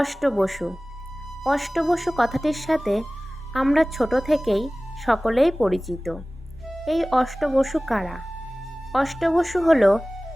অষ্টবসু। অষ্টবসু কথাটির সাথে আমরা ছোট থেকেই সকলেই পরিচিত। এই অষ্টবসু কারা? অষ্টবসু হল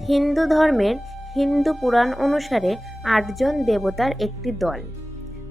হিন্দু ধর্মের হিন্দু পুরাণ অনুসারে আটজন দেবতার একটি দল,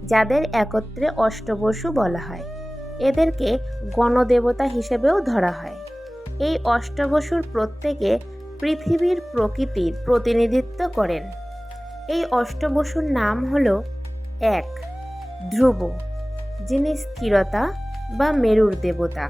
যাদের একত্রে অষ্টবসু বলা হয়। এদেরকে গণদেবতা হিসেবেও ধরা হয়। এই অষ্টবসুর প্রত্যেকে পৃথিবীর প্রকৃতির প্রতিনিধিত্ব করেন। এই অষ্টবসুর নাম হল এক, ধ্রুব, যিনি স্থিরতা বা মেরুর দেবতা।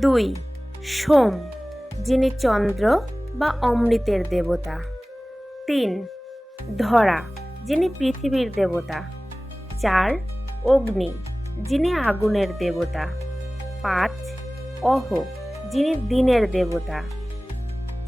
দুই, সোম, যিনি চন্দ্র বা অমৃতের দেবতা। তিন, ধরা, যিনি পৃথিবীর দেবতা। চার, অগ্নি, যিনি আগুনের দেবতা। পাঁচ, অহ, যিনি দিনের দেবতা।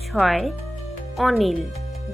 ছয়, অনিল,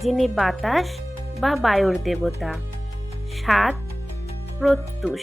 যিনি বাতাস বা বায়ুর দেবতা। সাত প্রত্যুষ,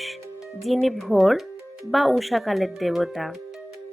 যিনি ভোর বা উষাকালের দেবতা,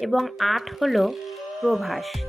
এবং আট হল প্রভাস,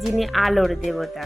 যিনি আলোর দেবতা।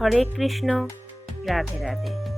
হরে কৃষ্ণ, রাধে রাধে।